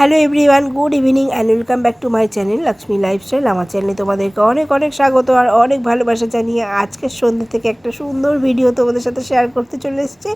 Hello everyone good evening and welcome back to my channel Lakshmi lifestyle আমার চ্যানেলে তোমাদেরকে অনেক অনেক স্বাগত আর অনেক ভালোবাসা জানিয়ে আজকের সন্ধ্যে থেকে একটা সুন্দর ভিডিও তোমাদের সাথে শেয়ার করতে চলে এসেছে।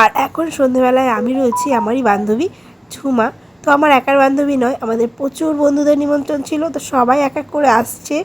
আর এখন সন্ধ্যেবেলায় আমি রয়েছি আমারই বান্ধবী ঝুমা। তো আমার একার বান্ধবী নয়, আমাদের প্রচুর বন্ধুদের নিমন্ত্রণ ছিল, তো সবাই এক এক করে আসছে।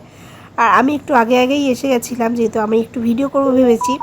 আর আমি একটু আগে আগেই এসে গেছিলাম, যেহেতু আমি একটু ভিডিও করব ভেবেছি।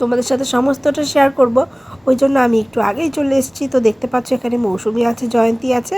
তোমাদের সাথে সমস্তটা শেয়ার করব। ওই জন্য আমি একটু আগেই চলে এসেছি। তো দেখতে পাচ্ছ এখানে মৌসুমি আছে, জয়ন্তী আছে,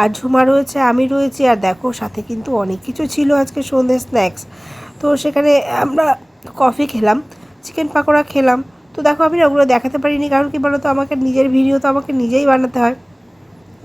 আর ঝুমা রয়েছে, আমি রয়েছি, আর দেখো সাথে কিন্তু অনেক কিছু ছিল আজকে সন্ধ্যে স্ন্যাক্স। তো সেখানে আমরা কফি খেলাম, চিকেন পাকোড়া খেলাম। তো দেখো আমি ওগুলো দেখাতে পারিনি, কারণ কি বলতো, আমাকে নিজের ভিডিও তো আমাকে নিজেই বানাতে হয়।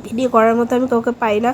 ভিডিও করার মতো আমি কাউকে পাই না।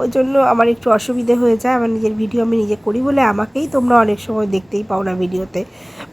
ওই জন্য আমার একটু অসুবিধে হয়ে যায়, আমার নিজের ভিডিও আমি নিজে করি বলে আমাকেই তোমরা অনেক সময় দেখতেই পাও না ভিডিওতে।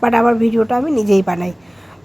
বাট আমার ভিডিওটা আমি নিজেই বানাই।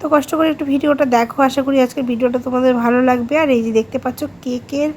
তো কষ্ট করে একটু ভিডিওটা দেখো, আশা করি আজকের ভিডিওটা তোমাদের ভালো লাগবে। আর এই যে দেখতে পাচ্ছ কেকের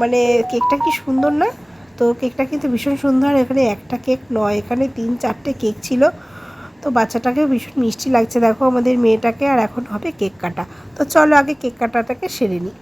মানে কেকটা কি সুন্দর না? তো কেকটা কিন্তু ভীষণ সুন্দর, এখানে একটা কেক নয়, এখানে তিন চারটে কেক ছিল। তো বাচ্চাটাকে ভীষণ মিষ্টি লাগছে, দেখো আমাদের মেয়েটাকে, আর এখন হবে কেক কাটা। তো চলো আগে কেক কাটাটাকে সেরে নিই।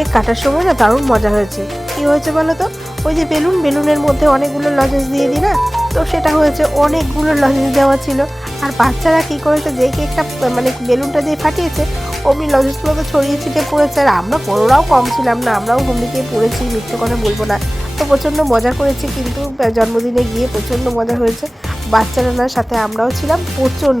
কাটার সময় না দারুণ মজা হয়েছে। কি হয়েছে বলো তো? ওই যে বেলুন, বেলুনের মধ্যে অনেকগুলো লজেন্স দিয়ে দিই না? তো সেটা হয়েছে অনেকগুলো লজেন্স দেওয়া ছিল। আর বাচ্চারা কী করেছে? যে কেকটা মানে বেলুনটা দিয়ে ফাটিয়েছে, অমনি লজেন্সগুলোকে ছড়িয়ে ছিটিয়ে পড়েছে। আর আমরা বড়োরাও কম ছিলাম না, আমরাও হুমড়িকে পড়েছি, মিথ্যে কথা বলব না। তো প্রচণ্ড মজা করেছি কিন্তু, জন্মদিনে গিয়ে প্রচণ্ড মজা হয়েছে। বাচ্চারা না সাথে আমরাও ছিলাম, প্রচণ্ড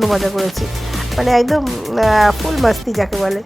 মজা করেছি। মানে একদম ফুল মাস্তি যাকে বলে।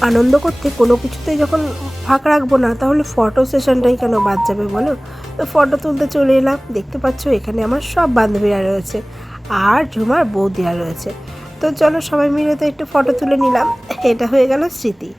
আনন্দ করতে, কোনো কিছুতেই যখন ফাঁক রাখব না, তাহলে ফটো সেশনটাই কেন বাদ যাবে বলো? তো ফটো তুলতে চলে এলাম। দেখতে পাচ্ছ, এখানে আমার সব বান্ধবীরা রয়েছে। আর ঝুমার বৌদিরা রয়েছে। তো চলো সবাই মিলে তো একটু ফটো তুলে নিলাম। এটা হয়ে গেল স্মৃতি।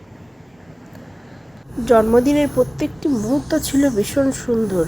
জন্মদিনের প্রত্যেকটি মুহূর্ত ছিল ভীষণ সুন্দর।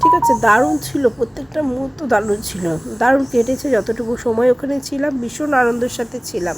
ঠিক আছে, দারুণ ছিল, প্রত্যেকটা মুহূর্ত দারুণ ছিল। দারুণ কেটেছে, যতটুকু সময় ওখানে ছিলাম, ভীষণ আনন্দের সাথে ছিলাম।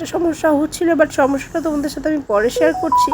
একটা সমস্যা হচ্ছিল বাট সমস্যাটা তোমাদের সাথে আমি পরে শেয়ার করছি।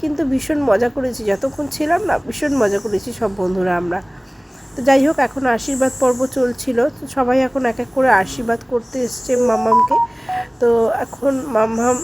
কিন্তু ভীষণ মজা করেছি, যতক্ষণ ছিলাম না, ভীষণ মজা করেছি সব বন্ধুরা আমরা। তো যাই হোক, এখন আশীর্বাদ পর্ব চলছিল, তো সবাই এখন এক এক করে আশীর্বাদ করতে এসছে মাম্মামকে। তো এখন মাম্মাম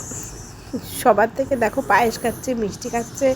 সবার থেকে, দেখো পায়েস খাচ্ছে, মিষ্টি খাচ্ছে,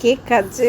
কেক খাচ্ছে,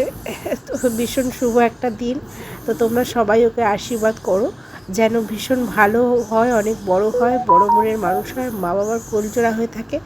তো ভীষণ শুভ একটা দিন। তো তোমরা সবাই ওকে আশীর্বাদ করো। যেন ভীষণ ভালো হয়, অনেক বড় হয়, বড় মনের মানুষ হয় মা বাবার কোলজোড়া হয়ে থাকে।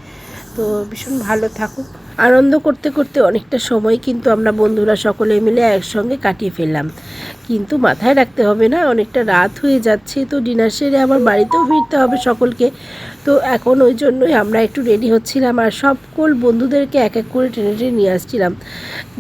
তো ভীষণ ভালো থাকুক। আনন্দ করতে করতে অনেকটা সময় কিন্তু আমরা বন্ধুরা সকলে মিলে একসঙ্গে কাটিয়ে ফেললাম। কিন্তু মাথায় রাখতে হবে না, অনেকটা রাত হয়ে যাচ্ছে, তো ডিনার সেরে আমার বাড়িতেও ফিরতে হবে সকলকে। তো এখন ওই জন্যই আমরা একটু রেডি হচ্ছিলাম আর সকল বন্ধুদেরকে এক এক করে টেনে টেনে নিয়ে আসছিলাম।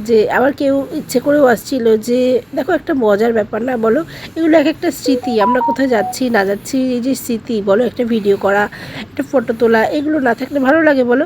যে আবার কেউ ইচ্ছে করেও আসছিল যে, দেখো একটা মজার ব্যাপার না বলো? এগুলো এক একটা স্মৃতি, আমরা কোথায় যাচ্ছি, না যাচ্ছি, এই যে স্মৃতি, বলো একটা ভিডিও করা, একটা ফটো তোলা, এগুলো না থাকলে ভালো লাগে বলো?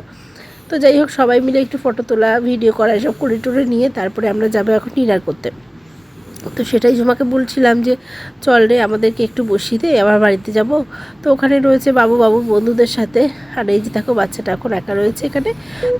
তো যাই হোক, সবাই মিলে একটু ফটো তোলা ভিডিও করা, এসব করে টরে নিয়ে তারপরে আমরা যাব এখন ডিনার করতে। তো সেটাই ঝুমাকে বলছিলাম যে, চল রে, আমাদেরকে একটু বসিয়ে দে আমার বাড়িতে যাব। তো ওখানে রয়েছে বাবু বাবু বন্ধুদের সাথে। আর এই যে দেখো, বাচ্চাটা এখন একা রয়েছে এখানে।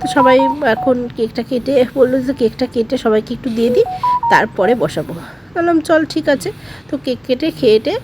তো সবাই এখন কেকটা কেটে, বলল যে কেকটা কেটে সবাইকে একটু দিয়ে দিই, তারপরে বসাবো। বললাম, চল, ঠিক আছে। তো কেক কেটে খেয়েটে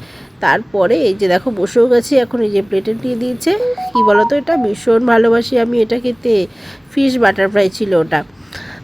তারপরে এই যে দেখো, বসেও গেছি। এখন এই যে প্লেটে দিয়ে দিয়েছে। কি বলো তো এটা? ভীষণ ভালোবাসি আমি এটা খেতে। ফিশ বাটারফ্রাই ছিল ওটা।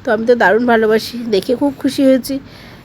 তো আমি তো দারুণ ভালোবাসি। দেখে খুব খুশি হয়েছি।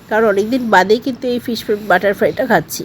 কারণ অনেক দিন বাদেই কিন্তু এই ফিশ বাটারফ্রাইটা খাচ্ছি।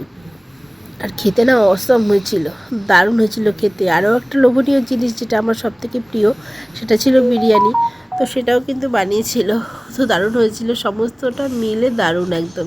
আর খেতে না অসম হয়েছিল, দারুণ হয়েছিল খেতে। আরও একটা লোভনীয় জিনিস যেটা আমার সব থেকে প্রিয়, সেটা ছিল বিরিয়ানি। তো সেটাও কিন্তু বানিয়েছিল, তো দারুণ হয়েছিল। সমস্তটা মিলে দারুণ একদম।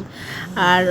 আর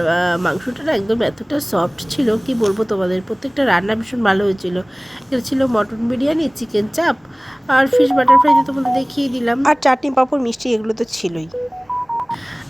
মাংসটা একদম এতটা সফট ছিল, কি বলব তোমাদের? প্রত্যেকটা রান্না ভীষণ ভালো হয়েছিল। এটা ছিল মটন বিরিয়ানি চিকেন চাপ আর ফিশ বাটারফ্রাই তো তোমাদের দেখিয়ে দিলাম। আর চাটনি পাঁপড় মিষ্টি এগুলো তো ছিলই।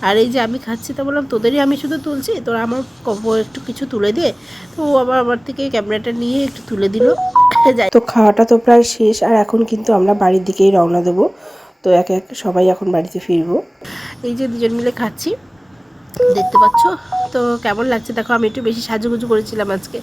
আর এই যে আমি খাচ্ছি তো বললাম তোদেরই আমি শুধু তুলছি তোরা আমার একটু কিছু তুলে দে। তো ও আবার আমার থেকে ক্যামেরাটা নিয়ে একটু তুলে দিল। যাই তো খাওয়াটা তো প্রায় শেষ আর এখন কিন্তু আমরা বাড়ির দিকেই রওনা দেবো। তো একে এক সবাই এখন বাড়িতে ফিরবো। এই যে দুজন মিলে খাচ্ছি দেখতে পাচ্ছ? তো কেমন লাগছে? দেখো আমি একটু বেশি সাজুগুজু করেছিলাম আজকে।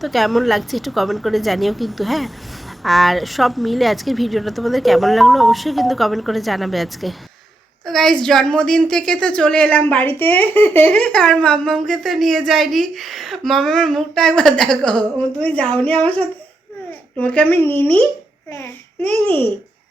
তো কেমন লাগছে একটু কমেন্ট করে জানিও কিন্তু হ্যাঁ? আর সব মিলে আজকের ভিডিওটা তোমাদের কেমন লাগল অবশ্যই কিন্তু কমেন্ট করে জানাবে আজকে। তো গাইজ জন্মদিন থেকে তো চলে এলাম বাড়িতে। আর মাম্মামকে তো নিয়ে যাইনি। মাম্মামের মুখটা একবার দেখো। তুমি যাওনি আমার সাথে? তোমাকে আমি নিনি নিনি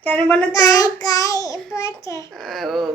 কেন বলো তো?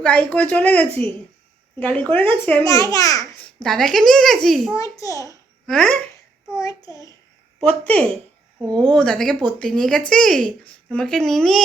গাড়ি করে চলে গেছি? গাড়ি করে গেছি আমি? দাদাকে নিয়ে গেছি? হ্যাঁ? পড়তে? ও দাদাকে পড়তে নিয়ে গেছি? তোমাকে নিনি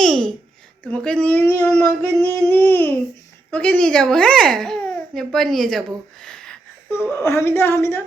তোমাকে নিয়ে নি আমাকে নিয়ে নি ওকে নিয়ে যাব হ্যাঁ? এরপর নিয়ে যাব। হামিদা হামিদা।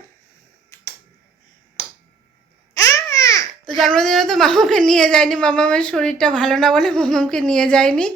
তো জন্মদিনে তো মামাকে নিয়ে যায়নি মামামের শরীরটা ভালো না বলে মামাকে নিয়ে যায়নি।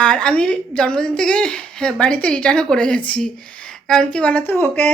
আর আমি জন্মদিন থেকে হ্যাঁ, বাড়িতে রিটার্নও করে গেছি। কারণ কি বলতো ওকে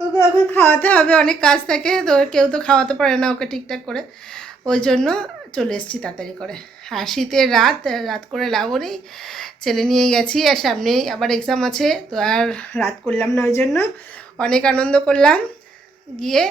ওকে এখন খাওয়াতে হবে অনেক কাজ থাকে তো কেউ তো খাওয়াতে পারে না ওকে ঠিকঠাক করে। ওই জন্য চলে এসেছি তাড়াতাড়ি করে। শীতের রাত রাত করে নেই ছেলে নিয়ে গেছি আর সামনেই আবার এক্সাম আছে তো আর রাত করলাম না ওই জন্য। অনেক আনন্দ করলাম গিয়ে।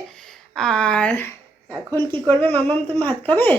আর এখন কি করবে মামাম তুমি ভাত খাবে?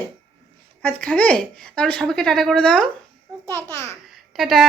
ভাত খাবে? তাহলে সবাইকে টাটা করে দাও। টাটা।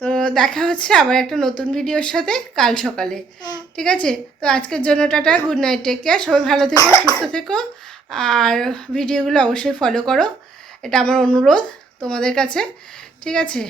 তো দেখা হচ্ছে আবার একটা নতুন ভিডিওর সাথে কাল সকালে। ঠিক আছে? তো আজকের জন্য tata good night take care সবাই ভালো থেকো সুস্থ থেকো। আর ভিডিওগুলো অবশ্যই ফলো করো। এটা আমার অনুরোধ তোমাদের কাছে। ঠিক আছে?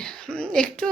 একটু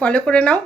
ফলো করে নাও।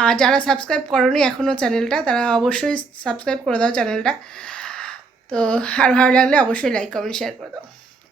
আর যারা সাবস্ক্রাইব করনি এখনও চ্যানেলটা তারা অবশ্যই সাবস্ক্রাইব করে দাও চ্যানেলটা তো, আর ভালো লাগলে অবশ্যই লাইক কমেন্ট শেয়ার করে দাও।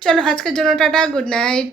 চলো, আজকের জন্য tata good night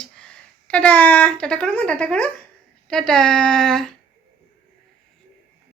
tata! Tata করো মা, টাটা করো। টাটা!